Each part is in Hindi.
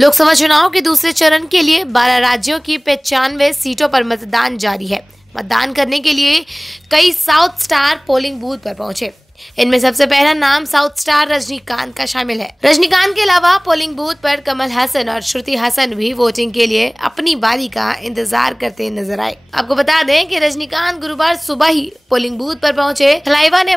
लोकसभा चुनाव के दूसरे चरण के लिए 12 राज्यों की पचानवे सीटों पर मतदान जारी है। मतदान करने के लिए कई साउथ स्टार पोलिंग बूथ पर पहुँचे। इनमें सबसे पहला नाम साउथ स्टार रजनीकांत का शामिल है। रजनीकांत के अलावा पोलिंग बूथ पर कमल हसन और श्रुति हसन भी वोटिंग के लिए अपनी बारी का इंतज़ार करते नज़र आए। आपको बता दें कि रजनीकांत गुरुवार सुबह ही पोलिंग बूथ पर पहुँचे। थलाइवा ने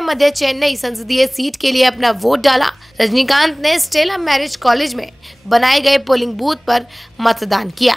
मध्य चेन्नई संसदीय सीट के लिए अपना वोट डाला। रजनीकांत ने स्टेला मैरिज कॉलेज में बनाए गए पोलिंग बूथ पर मतदान किया।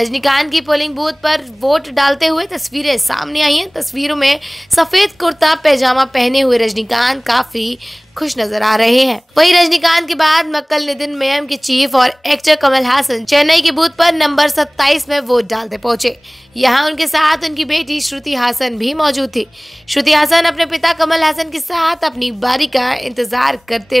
रजनीकांत की पोलिंग बूथ पर वोट डालते हुए तस्वीरें सामने आई हैं। तस्वीरों में सफ़ेद कुर्ता, पैजामा पहने हुए रजनीकांत काफ़ी खुश नज़र आ रहे हैं। वहीं रजनीकांत के बाद मक्कल नितिन मेयम के चीफ और एक्टर कमल हासन चेन्नई के बूथ पर नंबर 27 में वोट डालते पहुँचे। यहाँ उनके साथ उनकी बेटी श्रुति हासन भी मौजूद थी। श्रुति हासन अपने पिता कमल हासन के साथ अपनी बारी का इंतज़ार करते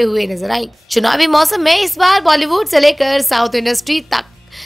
हुए नज़र आई। चुनावी मौसम में इस बार बॉलीवुड से लेकर साउथ इंडस्ट्री तक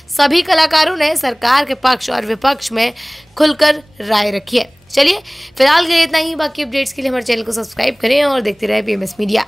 सभी कलाकारों ने सरकार के पक्ष और विपक्ष में खुलकर राय रखी है। चलिए, फ़िलहाल के लिए इतना ही। बाकी अपडेट्स के लिए हमारे चैनल को सब्सक्राइब करें और देखते रहे पीएमएस मीडिया